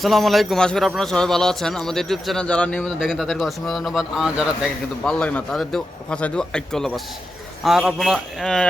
আসসালামু আলাইকুম। আশা করি আপনারা সবাই ভালো আছেন। আমাদের ইউটিউব চ্যানেল যারা নিয়মিত দেখেন তাদেরকে অসংখ্য ধন্যবাদ। আর যারা দেখেন কিন্তু ভালো লাগে না তাদের দিয়ে ফাঁসাই দেবো এক বাস। আর আপনারা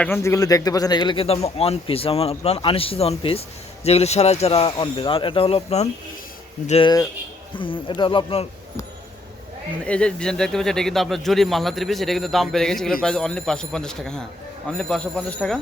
এখন যেগুলি দেখতে পাচ্ছেন এগুলি কিন্তু আপনার অন পিস আমার আপনার আনিশ্চিত অন পিস যেগুলি সারাই চারা অন পিস আর এটা হলো আপনার যে এটা হলো আপনার এই যে ডিজাইন দেখতে পাচ্ছেন এটা কিন্তু আপনার জরি মালনা পিস এটা কিন্তু দাম বেড়ে গেছে এগুলো প্রাইস অনলি পাঁচশো পঞ্চাশ টাকা হ্যাঁ। অনলি পাঁচশো পঞ্চাশ টাকা।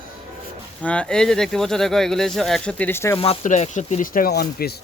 এই যে দেখতে পাচ্ছ, দেখো, এগুলো হচ্ছে একশো তিরিশ টাকা, মাত্র একশো তিরিশ টাকা ওয়ান পিস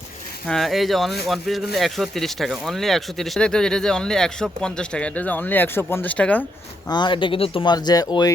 হ্যাঁ এই যে অনলি ওয়ান পিস কিন্তু একশো তিরিশ টাকা অনলি একশো তিরিশ দেখতে পাচ্ছ, এটা যে অনলি একশো পঞ্চাশ টাকা, এটা যে অনলি একশো পঞ্চাশ টাকা এটা কিন্তু তোমার যে ওই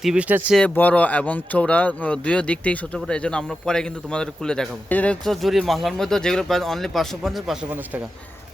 ত্রিশটা চেয়ে বড় এবং চৌড়া দুইও দিক থেকে ছোটো বড়, এই জন্য আমরা পরে কিন্তু তোমাদের খুলে দেখাবো। এই যে দেখছ জুড়ি মহলার মধ্যে যেগুলো প্রায় অনলি পাঁচশো পঞ্চাশ পাঁচশো পঞ্চাশ টাকা।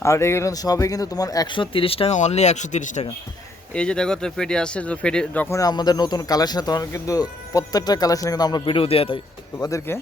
আর এগুলো সবই কিন্তু তোমার একশো তিরিশ টাকা অনলি একশো তিরিশ টাকা। এই যে দেখো তো ফেডি আছে তো ফেডি যখন আমাদের নতুন কালেকশন তখন কিন্তু প্রত্যেকটা কালেকশন কিন্তু আমরা ভিডিও দিয়ে থাকি। তোমাদেরকে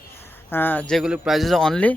হ্যাঁ, যেগুলো প্রাইস অনলি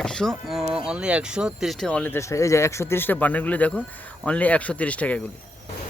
একশো অনলি একশো তিরিশ টাকা অনলি তিরিশ টাকা। এই যে একশো তিরিশ টাকা বান্ডেলগুলি দেখো অনলি একশো তিরিশ টাকা এগুলি।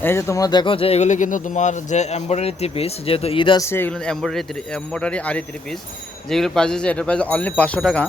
এই যে তোমরা দেখো যে এগুলি কিন্তু তোমার যে এমব্রয়ডারি থ্রি পিস যেহেতু ঈদ আছে এগুলো এমব্রয়ডারি এমব্রয়ডারি আরি থ্রি পিস যেগুলোর প্রাইস আছে এটার প্রাইস অনলি পাঁচশো টাকা।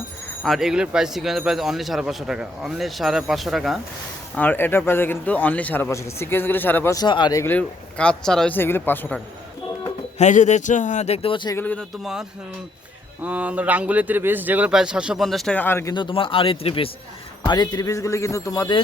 আর এগুলোর প্রাইস সিকোয়েন্সের প্রাইস অনলি সাড়ে পাঁচশো টাকা অনলি সাড়ে পাঁচশো টাকা। আর এটার প্রাইস কিন্তু অনলি সাড়ে পাঁচশো সিকোয়েন্সগুলি সাড়ে পাঁচশো আর এগুলির কাজ ছাড়া হয়েছে এগুলি পাঁচশো টাকা। হ্যাঁ যে দেখছ হ্যাঁ দেখতে পাচ্ছ এগুলো কিন্তু তোমার রাঙ্গুলি থ্রি পিস যেগুলো প্রায় সাতশো পঞ্চাশ টাকা আর কিন্তু তোমার আড়ি থ্রি পিস আড়ি থ্রি পিসগুলি কিন্তু তোমাদের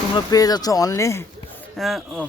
তোমরা পেয়ে যাচ্ছ অনলি ও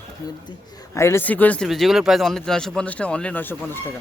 আর এগুলো সিকোয়েন্স থ্রি পিস যেগুলোর প্রাইস অনলি নয়শো পঞ্চাশ টাকা অনলি নয়শো পঞ্চাশ টাকা।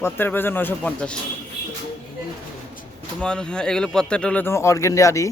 প্রত্যেকের প্রাইস নয়শো পঞ্চাশ। তোমার হ্যাঁ, এগুলো প্রত্যেকটা হলো তোমার অর্গেন্ডি আড়ি।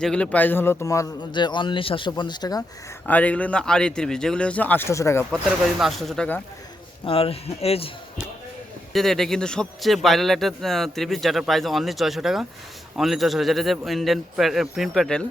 যেগুলো প্রাইস হলো তোমার যে অনলি সাতশো পঞ্চাশ টাকা, আর এগুলো কিন্তু আড়ি ত্রিশ, যেগুলি হচ্ছে আটশোশো টাকা প্রত্যেকের প্রাইস কিন্তু আটশোশো টাকা। আর এই এটা কিন্তু সবচেয়ে ভাইরাল একটা ত্রিপিস যেটার প্রাইস অনলি ছয়শো টাকা অনলি ছয়শো টাকা, যেটা যে ইন্ডিয়ান প্রিন্ট প্যাটেল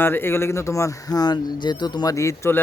আর এগুলো কিন্তু তোমার যেহেতু তোমার ঈদ চলে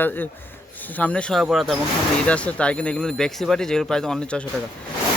সামনে সয়া পড়াতে এবং সামনে ঈদ আসছে তাই কিন্তু এগুলো বেক্সি পাটি যেগুলো প্রাইস অনলি ছয়শো টাকা।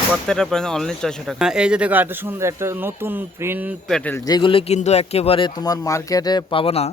প্রত্যেকটা প্রাইস অনলি ছয়শো টাকা। হ্যাঁ, এই যে দেখো একটা সুন্দর একটা নতুন প্রিন্ট প্যাটেল যেগুলো কিন্তু একেবারে তোমার মার্কেটে পাবো না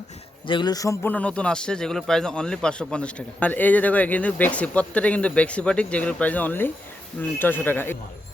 যেগুলো সম্পূর্ণ নতুন আসছে যেগুলো প্রাইস অনলি পাঁচশো পঞ্চাশ টাকা। আর এই যে দেখো কিন্তু বেক্সি প্রত্যেকটা কিন্তু বেক্সি পাটিক যেগুলোর প্রাইস অনলি ছয়শো টাকা।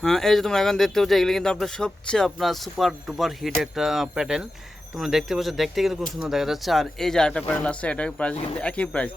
হ্যাঁ এই যে তোমরা এখন দেখতে পাচ্ছ এগুলো কিন্তু আপনার সবচেয়ে আপনার সুপার ডুপার হিট একটা প্যাটেল তোমরা দেখতে পাচ্ছ দেখতে কিন্তু খুব সুন্দর দেখা যাচ্ছে। আর এই যে আরেকটা প্যাটেল আছে এটার প্রাইস কিন্তু একই প্রাইস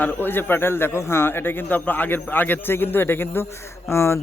আর ওই যে প্যাটেল দেখো হ্যাঁ এটা কিন্তু আপনার আগের আগের থেকে কিন্তু এটা কিন্তু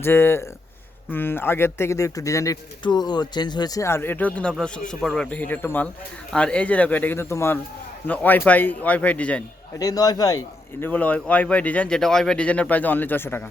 যে আগের থেকে কিন্তু একটু ডিজাইন একটু চেঞ্জ হয়েছে, আর এটাও কিন্তু আপনার সুপার একটা হিট একটা মাল। আর এই যে দেখো, এটা কিন্তু তোমার ওয়াইফাই ওয়াইফাই ডিজাইন এটা কিন্তু ওয়াইফাই, এটা বলো ওয়াইফাই ডিজাইন যেটা ওয়াইফাই ডিজাইনের প্রাইস অনলি ছশো টাকা।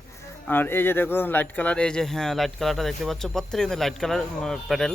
আর এই যে দেখো লাইট কালার এই যে হ্যাঁ লাইট কালারটা দেখতে পাচ্ছ, প্রত্যেকটা কিন্তু লাইট কালার প্যাডেল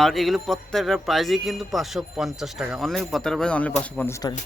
আর এগুলো প্রত্যেকটা প্রাইসই কিন্তু পাঁচশো পঞ্চাশ টাকা। অনলি প্রত্যেকটার প্রাইস অনলি পাঁচশো পঞ্চাশ টাকা।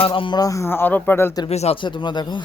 আর আমরা আরও প্যাডেল ত্রিপিস আছে, তোমরা দেখো।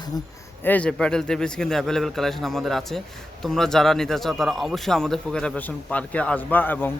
এই যে প্যাডেল টেবিলস কিন্তু অ্যাভেলেবেল কালেকশন আমাদের আছে। তোমরা যারা নিতে চাও, তারা অবশ্যই আমাদের ফুকেরা ফ্যাশন পার্কে আসবা এবং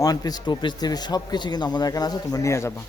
one piece two piece three সব কিছু কিন্তু আমাদের এখানে আছে, তোমরা নিয়ে যাবা।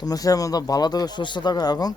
তোমরা সে মতো ভালো থাকো সুস্থ থাকো এবং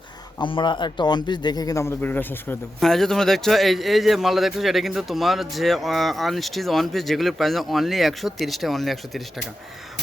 আমরা একটা ওয়ান পিস দেখে কিন্তু আমাদের ভিডিওটা শেষ করে দেবো। হ্যাঁ এই যে তোমরা দেখছ এই এই যে মালটা দেখছ এটা কিন্তু তোমার যে আনস্টিচ ওয়ান পিস যেগুলোর প্রাইস অনলি একশো তিরিশ টাকা অনলি একশো তিরিশ টাকা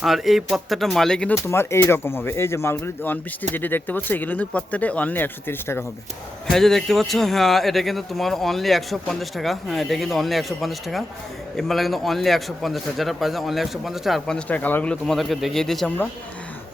আর এই প্রত্যেকটা মালে কিন্তু তোমার এই রকম হবে। এই যে মালগুলি ওয়ান পিসটি যেটি দেখতে পাচ্ছ এগুলো কিন্তু প্রত্যেকটা অনলি একশো তিরিশ টাকা হবে। হ্যাঁ যে দেখতে পাচ্ছ হ্যাঁ এটা কিন্তু তোমার অনলি একশো পঞ্চাশ টাকা হ্যাঁ এটা কিন্তু অনলি একশো পঞ্চাশ টাকা এই মালা কিন্তু অনলি একশো পঞ্চাশ টাকা যেটা প্রাইস অনলি একশো পঞ্চাশ টাকা আর পঞ্চাশ টাকা কালারগুলো তোমাদেরকে দেখিয়ে দিয়েছি আমরা।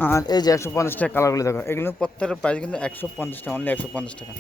আর এই যে একশো পঞ্চাশ টাকা কালারগুলো দেখো, এগুলো প্রত্যেকটা প্রাইস কিন্তু একশো পঞ্চাশ টাকা অনলি একশো পঞ্চাশ টাকা।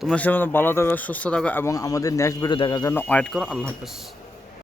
তোমার সে ভালো থাকো, সুস্থ থাকো এবং আমাদের নেক্সট ভিডিও দেখার জন্য ওয়েট করো। আল্লাহ হাফেজ।